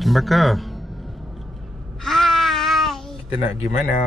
Cembaka. Hai. Kita nak pergi mana?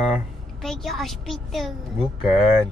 Pergi hospital. Bukan.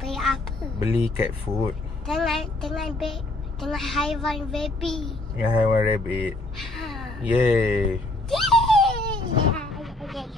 Pergi apa? Beli cat food. Dengan dengan be, dengan haiwan baby. Dengan haiwan rabbit. Ha. Yeay. Yeay.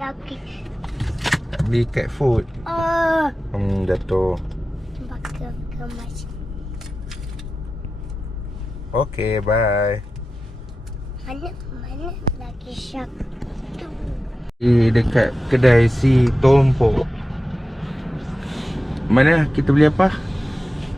Okey. Nak beli cat food. Oh, Hmm, jatuh. cembaka kemas. Okay, bye. Mana mana lagi syak tu? Di dekat kedai si Tompo. Mana kita beli apa?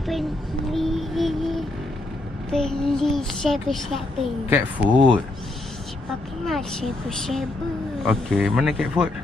Beli beli sebu-sebu. Cat food. Pakai nak sebu-sebu. Okay, mana cat food?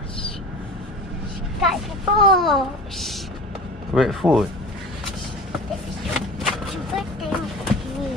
Kat bos. Wet food. Cuba tengok ni.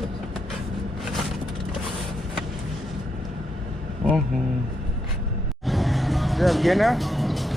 Jom, Giana.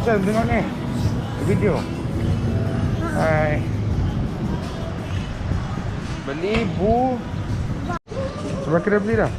Jom tengok ni. Video. Hai. Beli bu. Sebab kena beli dah.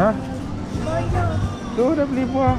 Ha? Tu dah beli buah.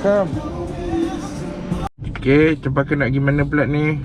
Kom. Okey, cepat ke nak pergi mana pula ni?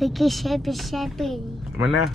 Pergi sebu-sebu. Mana?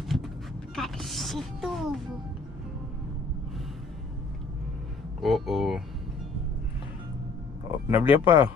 Kat situ. Oh oh. oh nak beli apa?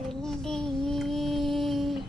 Beli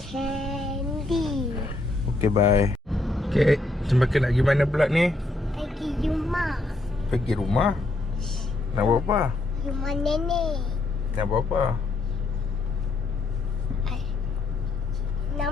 candy. Okey, bye. Cepat ke nak pergi mana pula ni? Pergi rumah. Pergi rumah. Nak buat apa? Rumah nenek. Nak buat apa?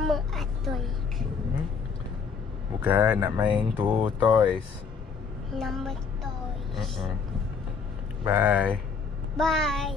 Nama Atun. Hmm? Bukan nak main tu toys. Nama Toys. Mm-mm. Bye. Bye.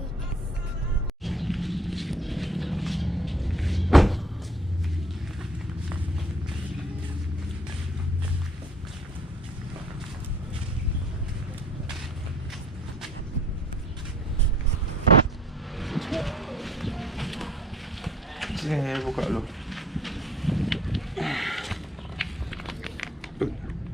Sini saya buka dulu.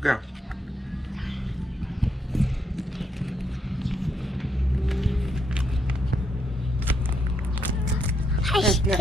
Pegang. Hai. Eh, ya.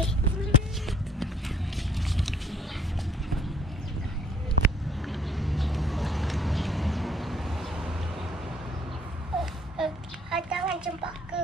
Eh, ah, Tangan cempaka.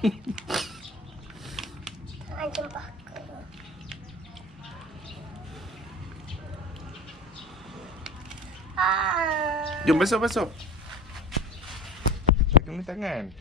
Tangan cempaka. Jom basuh basuh. Kena tangan.